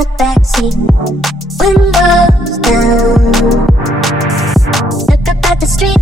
the backseat, windows down. Look up at the street.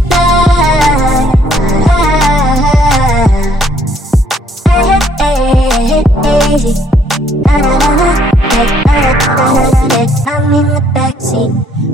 I'm in the backseat.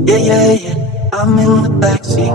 Yeah, yeah, yeah. I'm in the backseat.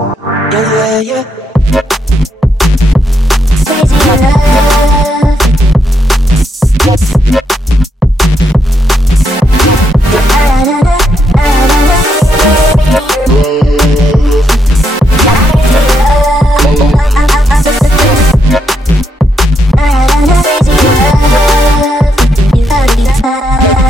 Yeah, yeah, yeah.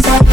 Stop.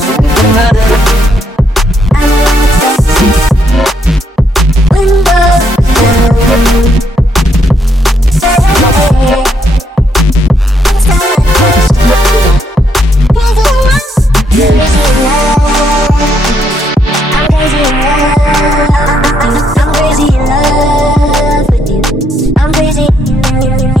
yeah, yeah.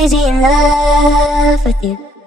Crazy in love with you.